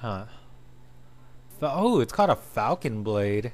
Huh. Oh, it's called a falcon blade.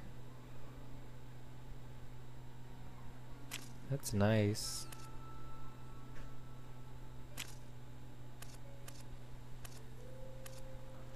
That's nice.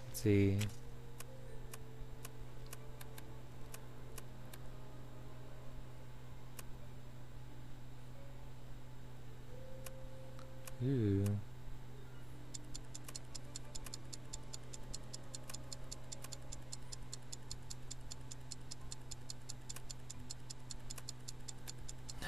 Let's see. Ooh.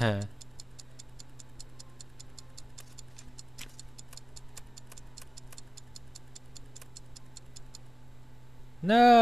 No,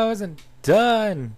I wasn't done.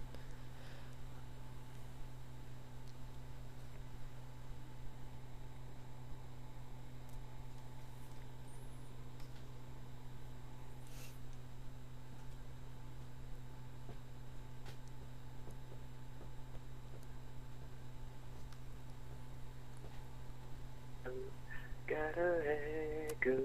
Go.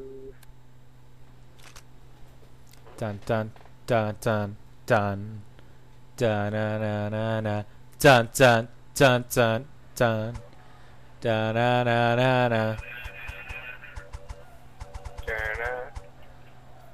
Dun dun dun dun dun dun na na na na dun dun dun dun dun dun na na na na.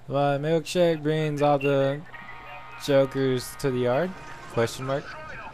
Well, milkshake brings all the jokers to the yard? Question mark.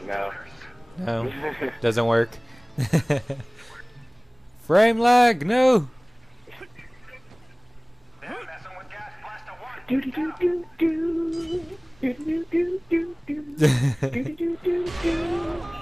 No. No, doesn't work. Frame lag, no. do do do do do. Do do do do do. Do do do do do.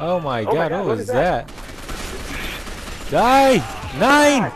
Oh my Oh god, God, what was that? that? Die! Nine!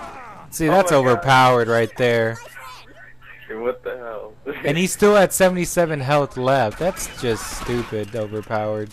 See, Oh that's my God. overpowered right there. What the hell? And he's still at 77 health left. That's just stupid overpowered.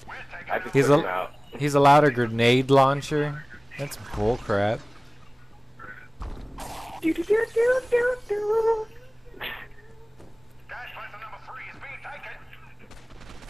He's a-. He's allowed a grenade launcher? That's bullcrap. Do do do do do do.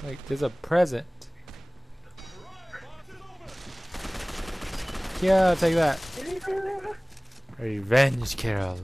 Like, there's a present. Yeah, I'll take that. Revenge Carol.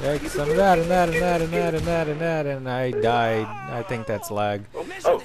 Take some of that and that and that and that and that and that and I died. I think that's lag. Oh, oh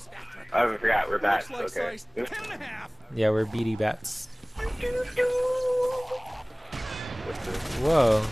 I forgot. We're back. Okay. Yeah, we're beady bats. Whoa.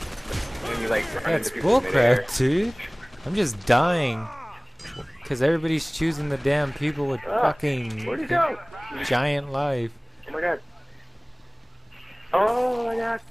And you like run That's into people in bullcrap, dude. I'm just dying. Because everybody's choosing the damn people with Ah, fucking Where'd go? giant life. Oh my god. Oh my god.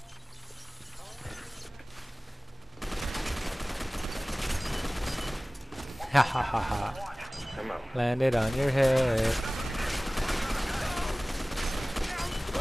Ha ha ha ha. Come on. Landed on your head.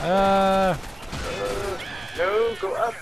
Ah, No, go up.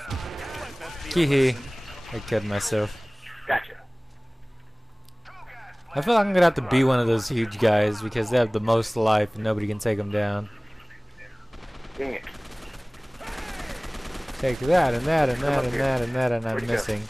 Hee I killed myself. Gotcha. I feel like I'm gonna have to be one of those huge guys because they have the most life and nobody can take them down. Dang it. Take that and that and that and here. that and that and I'm Where'd he go? missing.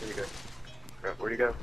Where'd he go? Uh, where'd he go?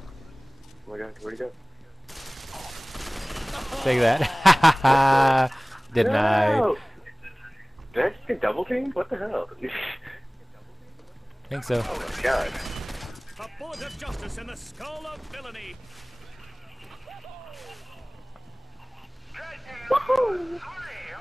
Oh my god, where'd he go? Take that. Ha ha ha. Denied. No! Did I just get double teamed? What the hell? think so. oh my god. A bullet of justice in the skull of villainy. Woohoo!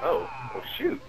Oh, oh shoot.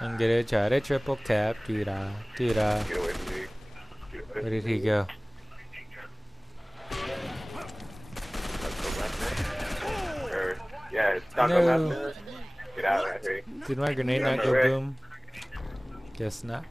I'm gonna try to triple tap. Doo da, doo da. away from me. Where did he go? Let's go left there. Or, yeah, it's Taco No. Get out of here. Did my grenade not go right. boom? Guess not.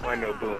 Why no boom?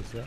Where's that?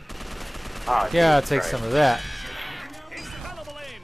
Ah, Yeah, I'll take Christ. some of that.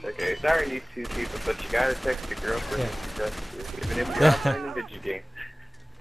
Okay, sorry, these two people, but you gotta text your girlfriend Yeah. because even if you're not playing a video game.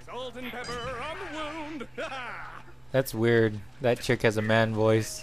Salt and pepper on the wound. That's weird. That chick has a man voice.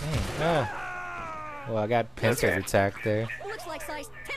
Dang. Ah. Well, I got pincer Okay. attack there. Looks like size 10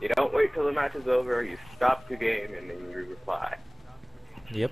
you don't wait till the match is over, you stop the game, and then you reply. Yep.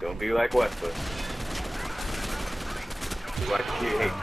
Don't be like Wesley. Wesley hates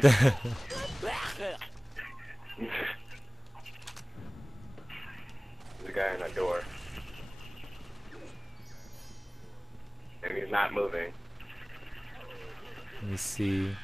him. There's a guy in that door. And he's not moving. Let me see.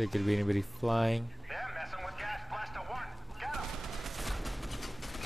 There could be anybody flying.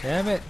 Damn it!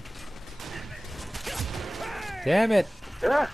Damn it! Ah!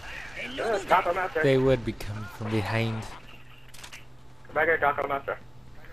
Ah, Taco Master! They would be coming from behind. Come back here, Taco Master.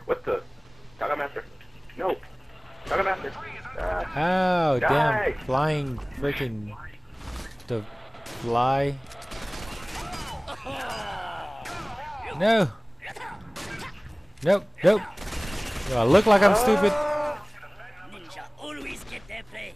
What the? Taco Master. No. Taco Master. Ah. Oh, Die. damn! Flying freaking the fly. No. Nope. Nope. Do I look like I'm stupid? Ninja always get their play.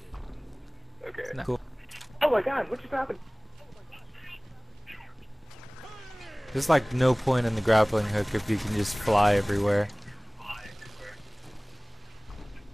Okay. No. Cool. Oh my god, what just happened? There's like no point in the grappling hook if you can just fly everywhere.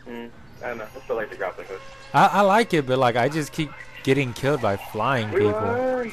Hmm. I don't know. I still like the grappling hook. I, I like it, but like I just keep getting killed by flying We people. won!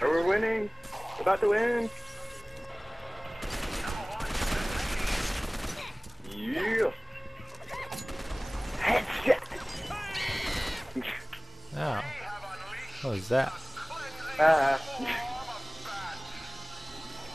We're winning! We're about to win! Yeah! Headshot! Oh. What was that? Ah.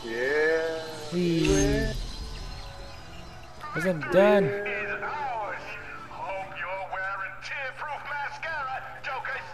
Yeah! Win. Wasn't done. Hope you're wearing tear-proof mascara, jokers.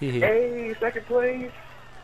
Hee hee. Hey, second place!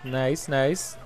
nice, nice.